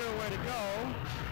sure where to go.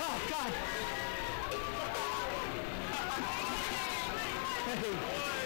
Oh, God. Hey.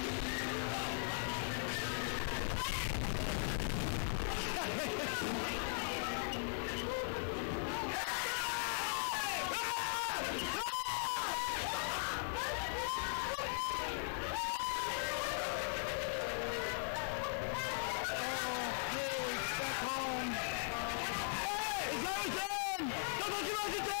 máximo que nós temos!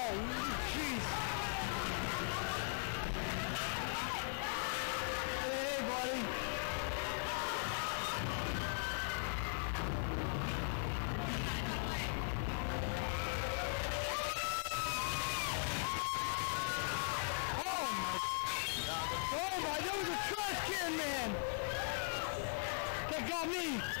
Gabi!